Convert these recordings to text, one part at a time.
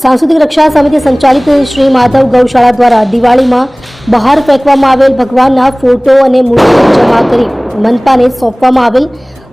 સાંસ્કૃતિક રક્ષા સમિતિ સંચાલિત શ્રી માધવ ગૌશાળા દ્વારા દિવાળીમાં બહાર ફેંકવામાં આવેલ ભગવાનના ફોટો અને મૂર્તિ જમા કરી મનપાને સોંપવામાં આવેલ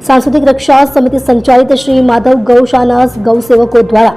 સાંસ્કૃતિક રક્ષા સમિતિ સંચાલિત શ્રી માધવ ગૌશાળાના ગૌસેવકો દ્વારા.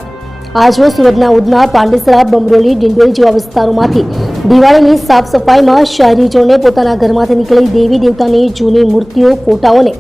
આજરોજ સુરતના ઉધના, પાંડેસરા, બમરોલી ડિંડોલી જેવા વિસ્તારોમાંથી દિવાળીની સાફ સફાઈમાં શહેરીજોને પોતાના ઘરમાંથી નીકળેલી દેવી દેવતાની જૂની મૂર્તિઓ, ફોટાઓને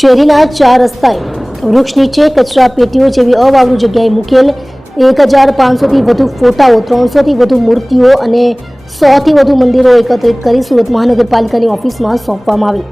શેરીના ચાર રસ્તાએ વૃક્ષ નીચે, કચરા પેટીઓ જેવી અવાવરૂ જગ્યાએ મૂકેલ એક હજાર પાંચસોથી વધુ ફોટાઓ, ત્રણસોથી વધુ મૂર્તિઓ અને સોથી વધુ મંદિરો એકત્રિત કરી સુરત મહાનગરપાલિકાની ઓફિસમાં સોંપવામાં આવી.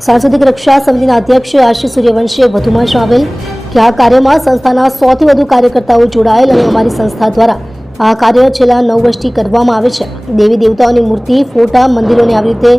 સાંસ્કૃતિક રક્ષા સમિતિના અધ્યક્ષ આશિષ સૂર્યવંશીએ વધુમાં જણાવેલ કે આ કાર્યમાં સંસ્થાના સોથી વધુ કાર્યકર્તાઓ જોડાયેલ અને અમારી સંસ્થા દ્વારા આ કાર્ય છેલ્લા નવ વર્ષથી કરવામાં આવે છે. દેવી દેવતાઓની મૂર્તિ, ફોટા, મંદિરોને આવી રીતે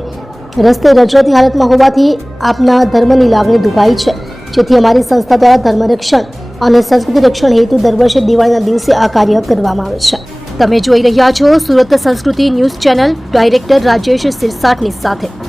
રસ્તે રજરતી હાલતમાં હોવાથી આપના ધર્મની લાગણી દુભાઈ છે. જેથી અમારી સંસ્થા દ્વારા ધર્મ રક્ષણ અને સંસ્કૃતિ રક્ષણ હેતુ દર વર્ષે દિવાળીના દિવસે આ કાર્ય કરવામાં આવે છે. તમે જોઈ રહ્યા છો Surat Sanskriti news channel, director Rajesh સિરસાટની સાથે.